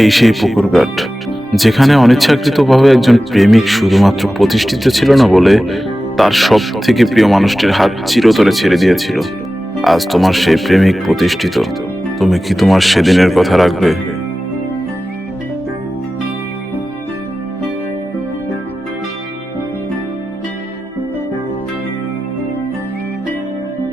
এই সেই পুকুরঘাট, যেখানে অনিচ্ছাকৃতভাবে একজন প্রেমিক শুধুমাত্র প্রতিষ্ঠিত ছিল না বলে তার সব থেকে প্রিয় মানুষটির হাত চিরতরে ছেড়ে দিয়েছিল। আজ তোমার সেই প্রেমিক প্রতিষ্ঠিত। তুমি কি তোমার সেদিনের কথা রাখবে?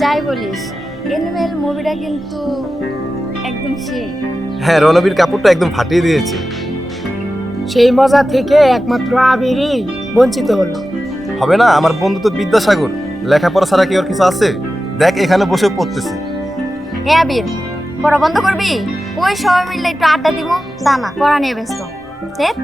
যাই বলিস এনিমেল মুভিটা কিন্তু একদম সেই। হ্যাঁ রণবীর কাপড়টা একদম ফাটিয়ে দিয়েছে। সেই মজা থেকে একমাত্র আবিরই বঞ্চিত হলো। হবে না আমার বন্ধু তো বিদ্যাসাগর। লেখাপড়া ছাড়া কি ওর কিছু আছে? দেখ এখানে বসে পড়তেছে। এ আবির পড়া বন্ধ করবি? ওই সবাই মিলে একটু আড্ডা দিব। তা না পড়া নিয়ে ব্যস্ত। দেখ।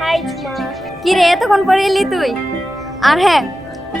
হাই কি রে এতক্ষণ পরে এলি তুই? আর হ্যাঁ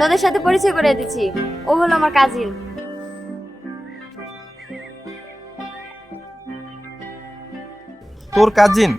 তোদের সাথে পরিচয় করে দিচ্ছি। ও হলো আমার কাজিন। তোর কাজিন?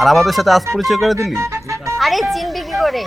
আর আমাদের সাথে আজ পরিচয় করে দিলি? আরে চিনবি কি করে?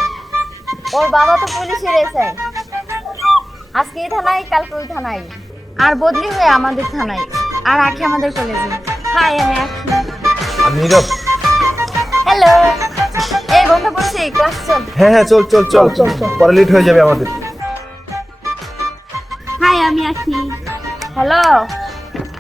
ওর বাবা তো পুলিশের এসআই। আজকে এই থানায় কালকে ওই থানায়। আর বদলি হয়ে আমাদের থানায়। আর আখি আমাদের কলেজে হাই আমি আখি। আমি নীরব? হ্যালো এই পড়ছে ক্লাস চল। হ্যাঁ হ্যাঁ চল চল চল। পরে লেট হয়ে যাবে আমাদের। হাই আমি আছি হ্যালো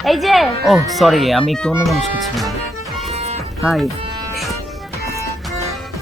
এই যে। ও সরি আমি একটু অন্য মানুষ ছিলাম হাই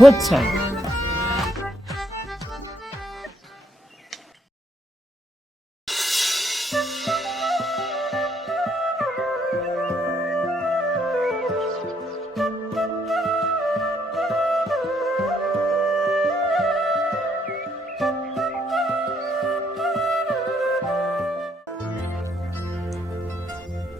হচ্ছে?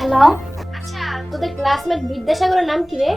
হ্যালো আচ্ছা তোদের ক্লাসমেট বিদ্যাসাগরের নাম কি রে?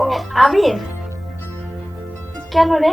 ও আবির কেন রে?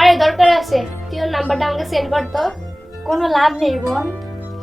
আরে দরকার আছে। তুই ওর নাম্বারটা আমাকে সেন্ড কর তো। কোনো লাভ নেই বোন।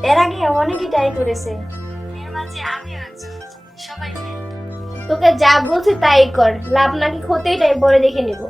এর আগে অনেকেই ট্রাই করেছে। এর মাঝে আমিও একজন। সবাই তোকে যা বলছি তাই কর। লাভ নাকি ক্ষতি এটাই পরে দেখে নিব।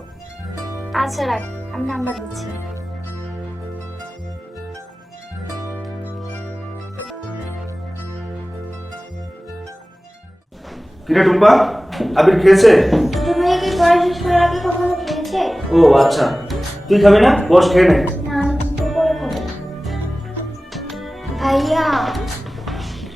আচ্ছা রাখ আমি নাম্বার দিচ্ছি। কিরে টুম্পা আবির খেয়েছে? তুমি কি পড়া শেষ করার আগে কখনো খেয়েছে? ও আচ্ছা। তুই খাবি না? বস খেয়ে নে। ভাইয়া।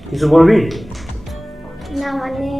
কিছু বলবি? না মানে?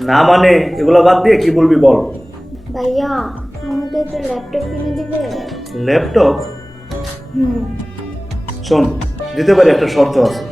না মানে এগুলো বাদ দিয়ে কি বলবি বল। ভাইয়া আমাকে একটা ল্যাপটপ কিনে দিবে? ল্যাপটপ? হুম। শোন দিতে পারি একটা শর্ত আছে।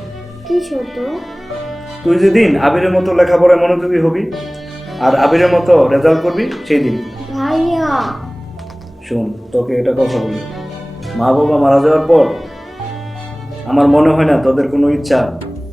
কি ছোট তুই যেদিন আবিরের মতো লেখাপড়ায় মনোযোগী হবি আর আবিরের মতো রেজাল্ট করবি সেই দিন ভাইয়া। শোন তোকে এটা কথা বলি। মা বাবা মারা যাওয়ার পর আমার মনে হয় না তোদের কোনো ইচ্ছা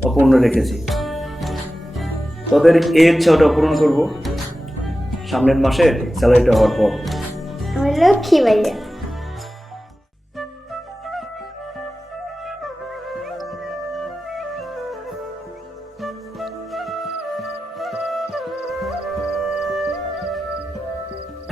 অপূর্ণ রেখেছি। তোদের এই ইচ্ছাটা পূরণ করব। সামনের মাসে স্যালারিটা হওয়ার পর। আমার লক্ষ্মী ভাইয়া।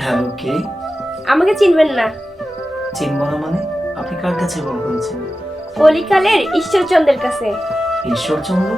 হ্যালো কে? আমাকে চিনবেন না। চিনব না মানে? আপনি কার কাছে ফোন করেছেন কলিকালের ঈশ্বরচন্দ্রের কাছে। ঈশ্বরচন্দ্র?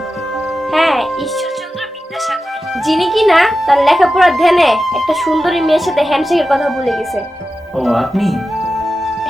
হ্যাঁ ঈশ্বরচন্দ্র বিদ্যাসাগর যিনি কি না তার লেখাপড়ার ধ্যানে একটা সুন্দরী মেয়ের সাথে হ্যান্ডশেকের কথা ভুলে গেছে। ও আপনি?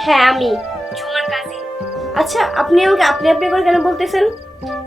হ্যাঁ আমি ঝুমার কাজিন আচ্ছা আপনি আমাকে আপনি আপনি করে কেন বলতেছেন?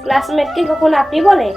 ক্লাসমেটকে কখন আপনি বলে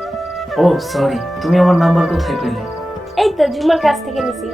ও সরি তুমি আমার নাম্বার কোথায় পেলে? এই তো ঝুমার কাছ থেকে নিছি।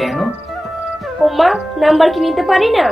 কেন? ও মা নাম্বার কি নিতে পারি না?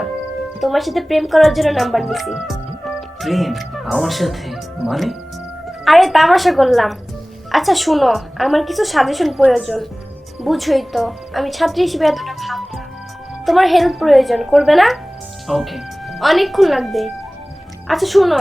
তোমার সাথে প্রেম করার জন্য নাম্বার নিছি। প্রেম? আমার সাথে? মানে? আরে তামাশা করলাম। আচ্ছা শুনো আমার কিছু সাজেশন প্রয়োজন। বুঝোই তো আমি ছাত্রী হিসেবে এতটা না। তোমার হেল্প প্রয়োজন করবে না? ওকে অনেকক্ষণ লাগবে। আচ্ছা শোনো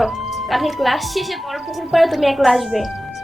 কালকে ক্লাস শেষে বড় পুকুর পাড়ে তুমি একলা আসবে।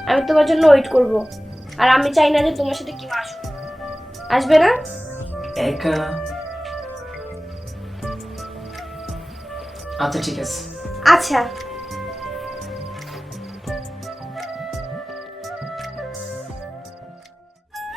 আমি তোমার জন্য ওয়েট করব। আর আমি চাই না যে তোমার সাথে কেউ আসুক। আসবে না? একা। আচ্ছা ঠিক আছে। আচ্ছা।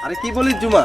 আরে কি বলিস জুমা?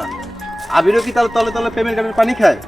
আবিরও কি তাহলে তলে তলে প্রেমের গাড়ির পানি খায়?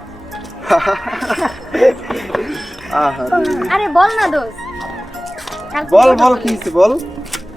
আরে বল না দোষ। বল বল কি বল?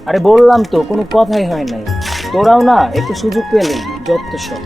আরে বললাম তো কোনো কথাই হয় নাই। তোরাও না একটু সুযোগ পেলে যত সব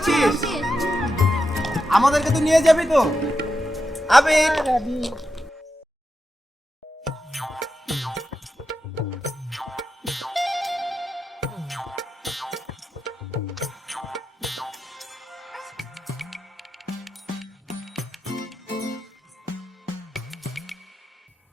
যাচ্ছিস আমাদেরকে তো নিয়ে যাবি তো। আবির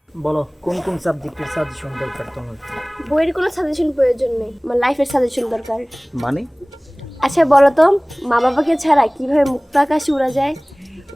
বলো কোন কোন সাবজেক্টের সাজেশন দরকার তোমার? বইয়ের কোনো সাজেশন প্রয়োজন নেই আমার লাইফের সাজেশন দরকার। মানে? আচ্ছা বলো তো মা বাবাকে ছাড়া কীভাবে মুক্ত আকাশে উড়া যায়?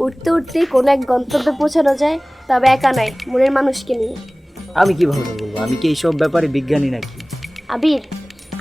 উঠতে উঠতে কোনো এক গন্তব্যে পৌঁছানো যায় তবে একা নয় মনের মানুষকে নিয়ে। আমি কীভাবে বলব? আমি কি এইসব ব্যাপারে বিজ্ঞানী নাকি? আবির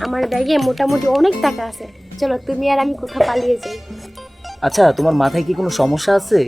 আমার ব্যাগে মোটামুটি অনেক টাকা আছে। চলো তুমি আর আমি কোথাও পালিয়ে যাই। আচ্ছা তোমার মাথায় কি কোনো সমস্যা আছে?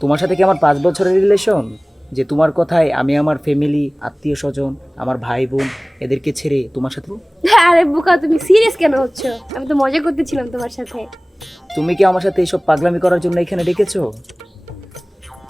তোমার সাথে কি আমার পাঁচ বছরের রিলেশন যে তোমার কথায় আমি আমার ফ্যামিলি আত্মীয় স্বজন আমার ভাই বোন এদেরকে ছেড়ে তোমার সাথে আরে বোকা তুমি সিরিয়াস কেন হচ্ছ? আমি তো মজা করতেছিলাম তোমার সাথে। তুমি কি আমার সাথে এইসব পাগলামি করার জন্য এখানে ডেকেছো?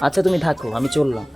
আচ্ছা তুমি থাকো আমি চললাম।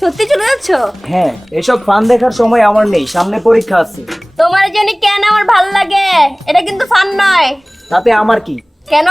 সত্যি চলে যাচ্ছ? হ্যাঁ এসব ফান দেখার সময় আমার নেই সামনে পরীক্ষা আছে। তোমার জন্য কেন আমার ভালো লাগে? এটা কিন্তু ফান নয়। তাতে আমার কি? কেন?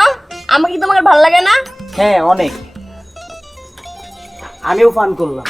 আমাকে কি তোমার ভালো লাগে না? হ্যাঁ অনেক। আমিও ফান করলাম।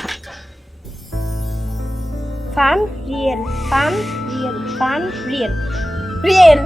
Fun real fun real fun real real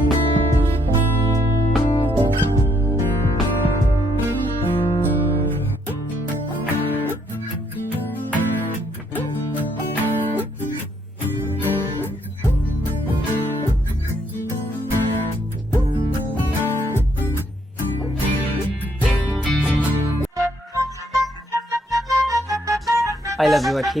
Akhi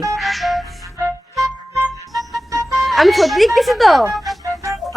আমি সত্যি দেখতেছি তো।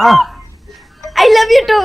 আহ। আই লাভ ইউ টু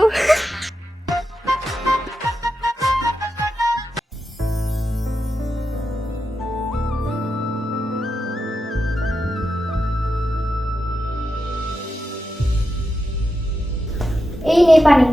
এই নে পানি।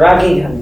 রাগি এখানে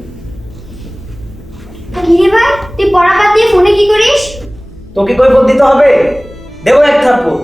কি রে ভাই? তুই পড়া বাদ দিয়ে ফোনে কি করিস? তোকে কৈফত দিতে হবে? দেবো এক থাপ্পড়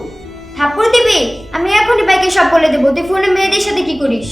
থাপ্পড় দিবি? আমি এখনই বাইকে সব বলে দেবো। তুই ফোনে মেয়েদের সাথে কি করিস?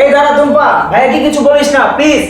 এই দাঁড়া টুম্পা ভাইয়া কি কিছু বলিস না প্লিজ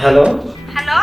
হ্যালো? হ্যালো?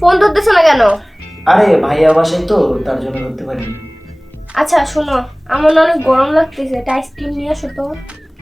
ফোন ধরতেছো না কেন? আরে ভাইয়া বাসায় তো তার জন্য ধরতে পারিনি। আচ্ছা শোনো আমার না অনেক গরম লাগতেছে একটা আইসক্রিম নিয়ে আসো তো।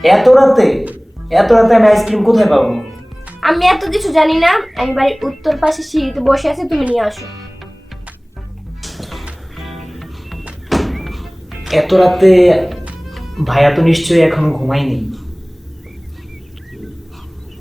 এত রাতে? এত রাতে আমি আইসক্রিম কোথায় পাবো? আমি এত কিছু জানি না আমি বাড়ির উত্তর পাশে সিঁড়িতে বসে আছি তুমি নিয়ে আসো। এত রাতে ভাইয়া তো নিশ্চয়ই এখনও ঘুমায়নি।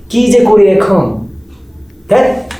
কি যে করি এখন? ধ্যাৎ।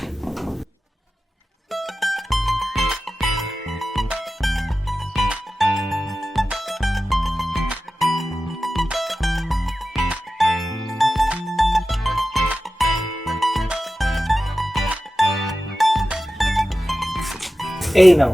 এই নাও।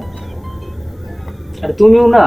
আরে তুমিও না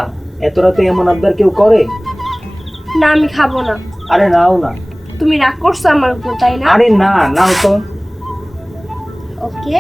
এত রাতে এমন আবদার কেউ করে? না আমি খাব না। আরে নাও না। তুমি রাগ করছ আমার উপর তাই না? আরে না নাও তো। ওকে।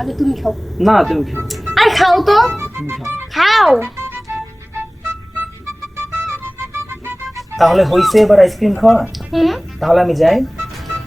আগে তুমি খাও। না তুমি খাও। আরে খাও তো। খাও। তাহলে হইছে এবার আইসক্রিম খাওয়া? তাহলে আমি যাই।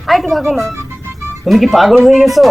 আর তো ভাগো না তুমি কি পাগল হয়ে গেছো?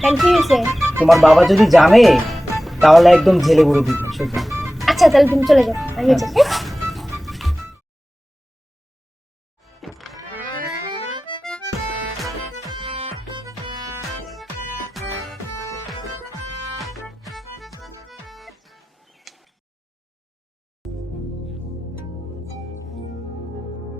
কেন কি হয়েছে তোমার বাবা যদি জানে তাহলে একদম ঝেলে পড়ে দিবে আচ্ছা তাহলে তুমি চলে যাও। আমি যাই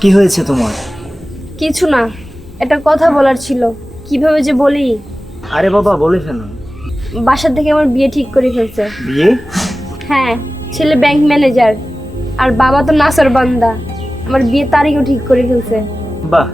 কি হয়েছে তোমার? কিছু না একটা কথা বলার ছিল। কীভাবে যে বলি? আরে বাবা বলে ফেলো। বাসা থেকে আমার বিয়ে ঠিক করে ফেলছে। বিয়ে? হ্যাঁ ছেলে ব্যাংক ম্যানেজার আর বাবা তো নাসার বান্দা। আমার বিয়ে তারিখও ঠিক করে ফেলছে। বাহ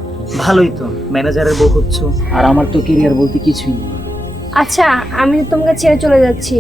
ভালোই তো ম্যানেজারের বউ হচ্ছ আর আমার তো কেরিয়ার বলতে কিছুই নেই। আচ্ছা আমি তো তোমাকে ছেড়ে চলে যাচ্ছি।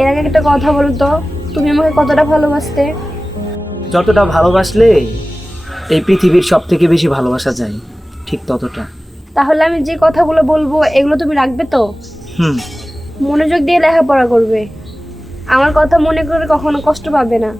এর আগে একটা কথা বলো তো তুমি আমাকে কতটা ভালোবাসতে? যতটা ভালোবাসলে এই পৃথিবীর সব থেকে বেশি ভালোবাসা যায় ঠিক ততটা। তাহলে আমি যে কথাগুলো বলব এগুলো তুমি রাখবে তো? হুম। মনোযোগ দিয়ে লেখাপড়া করবে। আমার কথা মনে করে কখনো কষ্ট পাবে না।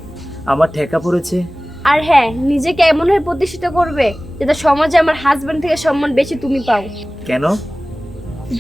আমার ঠেকা পড়েছে? আর হ্যাঁ নিজেকে এমনভাবে প্রতিষ্ঠিত করবে যাতে সমাজে আমার হাজব্যান্ড থেকে সম্মান বেশি তুমি পাও। কেন?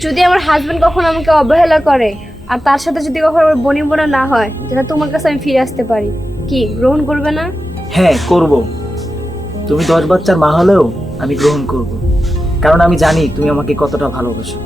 যদি আমার হাজব্যান্ড কখনো আমাকে অবহেলা করে আর তার সাথে যদি কখনো আমার বনিবনা না হয় যেটা তোমার কাছে আমি ফিরে আসতে পারি। কি গ্রহণ করবে না? হ্যাঁ করব। তুমি দশ বাচ্চার মা হলেও আমি গ্রহণ করব। কারণ আমি জানি তুমি আমাকে কতটা ভালোবাসো।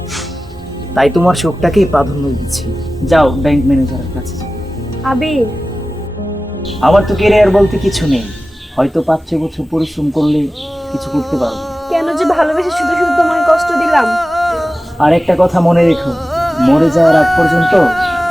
তাই তোমার সুখটাকেই প্রাধান্য দিচ্ছি। যাও ব্যাংক ম্যানেজারের কাছে। আবির। আমার তো কেরিয়ার বলতে কিছু নেই। হয়তো পাঁচ ছয় বছর পরিশ্রম করলে কিছু করতে পারব। কেন যে ভালোবেসে শুধু শুধু তোমাকে কষ্ট দিলাম? আর একটা কথা মনে রেখো মরে যাওয়ার আগ পর্যন্ত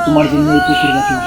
তোমার জন্য এই পুকুর করব।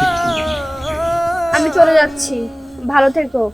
আমি চলে যাচ্ছি। ভালো থেকো।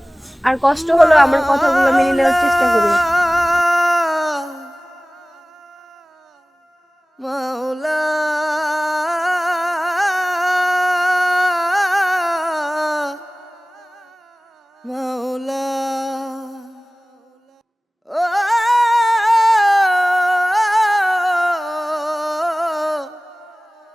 আর কষ্ট হলো আমার কথাগুলো মেনে নেওয়ার চেষ্টা করো।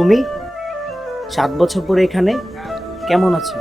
তুমি সাত বছর পরে এখানে কেমন আছো?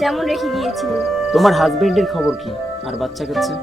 যেমন রেখে গিয়েছিলে। তোমার হাজবেন্ডের খবর কি? আর বাচ্চা কাচ্চা?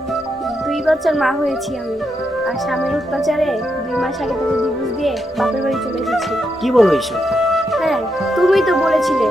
দুই বাচ্চার মা হয়েছি আমি আর স্বামীর অত্যাচারে দুই মাস আগে তাকে ডিভোর্স দিয়ে বাপের বাড়ি চলে এসেছি কি বলো এইসব? হ্যাঁ তুমিই তো বলেছিলে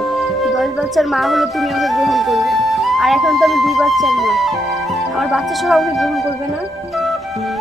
দশ বাচ্চার মা হলে তুমি আমাকে গ্রহণ করবে আর এখন তো আমি দুই বাচ্চার মা। আমার বাচ্চা সহ আমাকে গ্রহণ করবে না?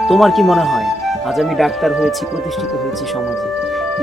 তোমার কি মনে হয় আজ আমি ডাক্তার হয়েছি প্রতিষ্ঠিত হয়েছি সমাজে?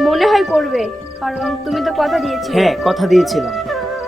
মনে হয় করবে কারণ তুমি তো কথা দিয়েছিলে। হ্যাঁ কথা দিয়েছিলাম।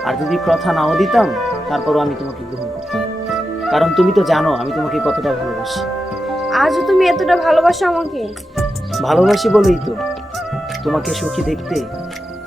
আর যদি কথা নাও দিতাম তারপরও আমি তোমাকে গ্রহণ করতাম। কারণ তুমি তো জানো আমি তোমাকে কতটা ভালোবাসি। আজও তুমি এতটা ভালোবাসো আমাকে? ভালোবাসি বলেই তো তোমাকে সুখী দেখতে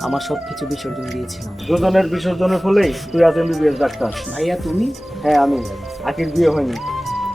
আমার সব কিছু বিসর্জন দিয়েছিলাম। দুজনের বিসর্জনের ফলেই তুই আজ এমবিবিএস ডাক্তার। ভাইয়া তুমি? হ্যাঁ আমি। আকির বিয়ে হয়নি।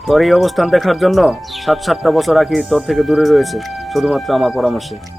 তোর এই অবস্থান দেখার জন্য সাত সাতটা বছর আকি তোর থেকে দূরে রয়েছে শুধুমাত্র আমার পরামর্শে।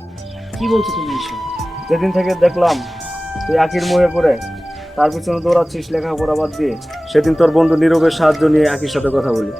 কি বলছো তুমি এসব? যেদিন থেকে দেখলাম তুই আকির মুহে পড়ে তার পিছনে দৌড়াচ্ছিস লেখাপড়া বাদ দিয়ে সেদিন তোর বন্ধু নীরবের সাহায্য নিয়ে আকির সাথে কথা বলি।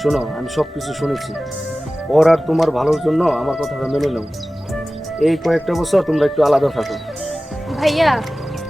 শোনো আমি সব কিছু শুনেছি। ওর আর তোমার ভালোর জন্য আমার কথাটা মেনে নাও। এই কয়েকটা বছর তোমরা একটু আলাদা থাকো। ভাইয়া।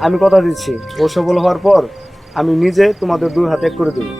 আমি কথা দিচ্ছি। ও সফল হওয়ার পর আমি নিজে তোমাদের দুই হাতে করে দেবো।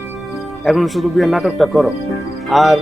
এখন শুধু বিয়ের নাটকটা করো। আর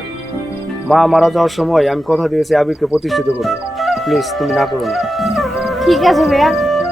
মা মারা যাওয়ার সময় আমি কথা দিয়েছি আবিরকে প্রতিষ্ঠিত করব প্লিজ, তুমি না করো না। ঠিক আছে ভাইয়া।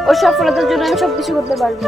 ওর সফলতার জন্য আমি সব কিছু করতে পারব।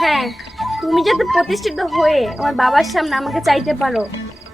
হ্যাঁ তুমি যাতে প্রতিষ্ঠিত হয়ে আমার বাবার সামনে আমাকে চাইতে পারো,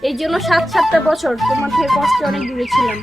এই জন্য সাত সাতটা বছর তোমার থেকে কষ্ট অনেক দূরে ছিলাম।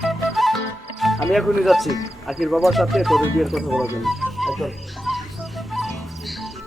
আমি এখনই যাচ্ছি। আখির বাবার সাথে তোদের বিয়ের কথা বলার জন্য।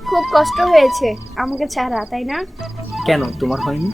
খুব কষ্ট হয়েছে। আমাকে ছাড়া তাই না? কেন তোমার হয়নি?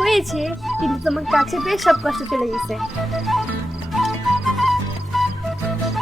হয়েছে কিন্তু তোমার কাছে পেয়ে সব কষ্ট চলে গেছে।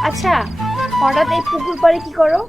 আচ্ছা হঠাৎ এই পুকুর পাড়ে কি করো?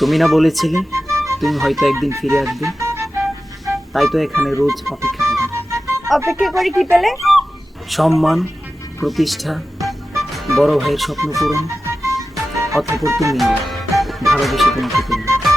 তুমি না বলেছিলে তুমি হয়তো একদিন ফিরে আসবে। তাই তো এখানে রোজ অপেক্ষা করি। অপেক্ষা করে কি পেলে? সম্মান প্রতিষ্ঠা বড় ভাইয়ের স্বপ্ন পূরণ অথপর তুমি ভালোবেসে তোমাকে পেলাম